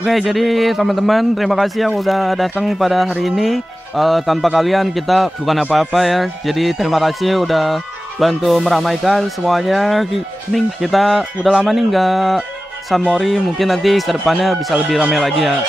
Oke, jadi teman-teman terima kasih yang udah datang pada hari ini. Eh, tanpa kalian kita bukan apa-apa ya. Jadi terima kasih udah bantu meramaikan semuanya. Nih kita udah lama nih nggak San Mori. Mungkin nanti ke depannya bisa lebih ramai lagi ya.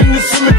In the cemetery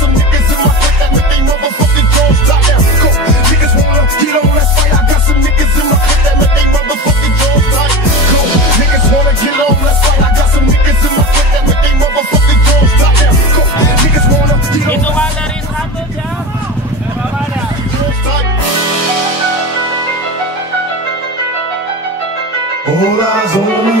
All eyes on me.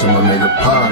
To my nigga Pop.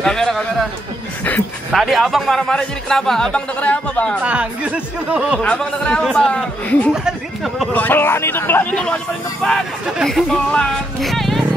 Kamera, kamera. Tadi abang marah-marah jadi kenapa? Abang dengernya apa bang? Manggil sih lu. Abang dengernya apa bang? Pelan itu, pelan itu, lu aja paling depan. Pelan.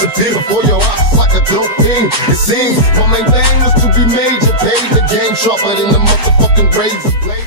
Disappear before your eyes like a dope thing. It seems my main thing was to be major, pay the game sharper than the motherfucking razor blade.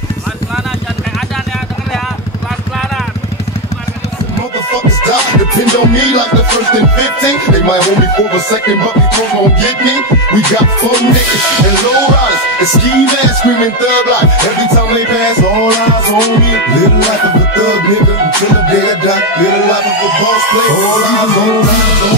Motherfuckers die, depend on me like the first and 15. They might hold me for a second, but before gon' get me, we got fun niggas and low riders and ski masks screaming thug life. Every time they pass, all eyes on me. Live the life of a thug nigga until the day I die. Live the life of a boss player. All eyes on me.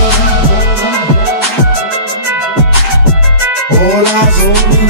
All eyes on me.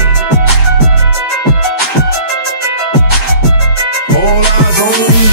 All eyes on me.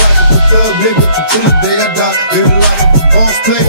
Life of a thug nigga until the day I die. Life of a boss player.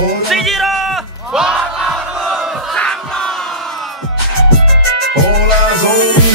All eyes- on me.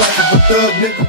Life of a thug nigga